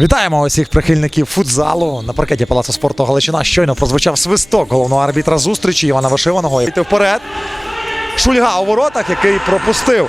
Вітаємо усіх прихильників футзалу на паркеті Палацу спорту Галичина. Щойно прозвучав свисток головного арбітра зустрічі Івана Вишиваного. Йти вперед. Шульга у воротах, який пропустив.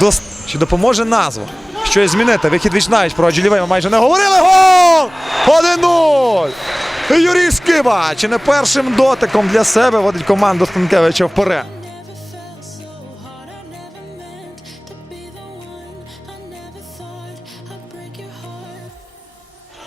Дос... Чи допоможе назва? Щось змінити. Вихід віч навіть про Аджилівей ми майже не говорили. Гол! 1-0! Юрій Скиба. Чи не першим дотиком для себе водить команду Станкевича вперед?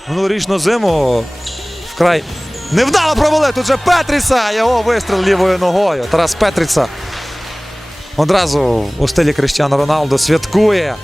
Минулорічну зиму вкрай невдало провели. Тут же Петріса. Його вистріл лівою ногою. Тарас Петріса одразу у стилі Кріштіану Роналду святкує.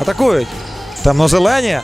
Атакують. Темно-зелені.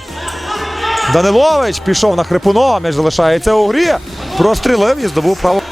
Данилович пішов на Хрипунова, м'яч залишається у грі. Прострілив і здобув право.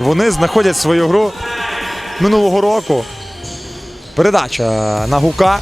Вони знаходять свою гру минулого року. Передача на Гука.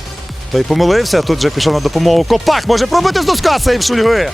Той помилився. Тут же пішов на допомогу. Копак може пробити з доска сейв Шульги.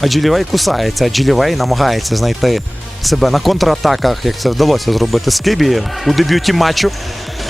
А Джилівей кусається. Джилівей намагається знайти себе на контратаках, як це вдалося зробити Скибі у дебюті матчу.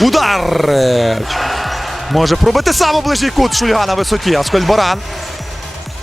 Удар! Може пробити сам у ближній кут Шульга на висоті. Аскольд Баран.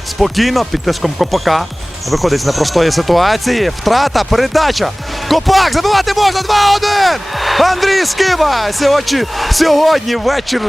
Спокійно, під тиском Копака. Виходить з непростої ситуації. Втрата, передача. Копак! Забивати можна 2-1! Андрій Скиба! Сьогодні, сьогодні вечір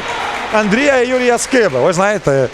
Андрія і Юрія Скиби. Ви знаєте,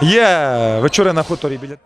є вечори на хуторі біля.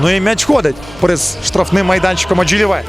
Ну і м'яч ходить перед штрафним майданчиком Аджиліве.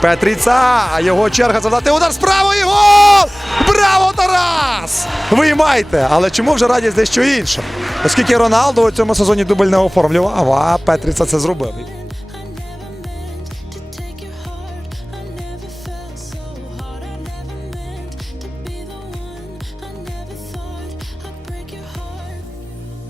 Петріца, а його черга завдати удар з правої гол! Браво, Тарас! Виймайте! Але чому вже радість дещо інша? Оскільки Роналду у цьому сезоні дубль не оформлював, а Петріца це зробив.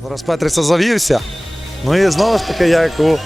Зараз Петріца завівся. Ну і знову ж таки, як у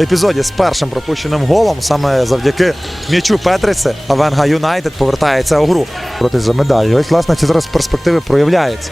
епізоді з першим пропущеним голом, саме завдяки м'ячу Петриці, Авенга Юнайтед повертається у гру проти за медаль. І ось, власне, ці зараз перспективи проявляються.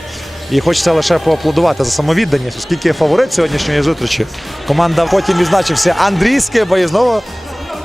І хочеться лише поаплодувати за самовідданість, оскільки фаворит сьогоднішньої зустрічі. Команда потім відзначився Андрій Скиба і знову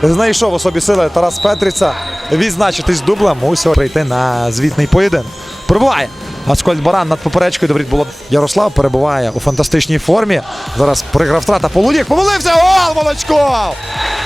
знайшов у собі сили Тарас Петриця відзначитись дублем. Мусив прийти на звітний поєдинок. Пробуває. Аскольд Баран над поперечкою добрі, було. Ярослав перебуває у фантастичній формі. Зараз приграв втрата Полудік. Помилився! Гол, молочко!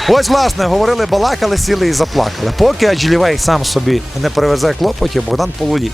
Ось, власне, говорили, балакали, сіли і заплакали. Поки Аджілівей сам собі не перевезе клопотів, Богдан Полулік.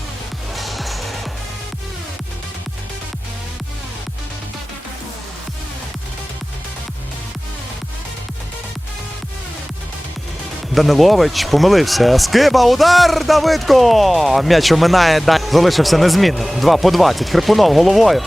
Данилович помилився. Скиба, удар Давидко! М'яч оминає, залишився незмінним. 2 по 20. Хрипунов головою.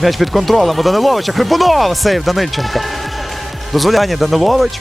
М'яч під контролем у Даниловича. Хрипунов! Сейв Данильченка. Дозволяння Данилович.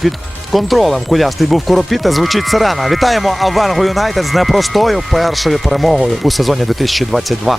Під контролем кулястий був Коропіта. Звучить сирена. Вітаємо Авенго Юнайтед з непростою першою перемогою у сезоні 2022-23.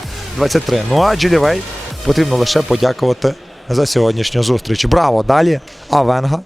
Ну а Джилівей потрібно лише подякувати за сьогоднішню зустріч. Браво! Далі Авенга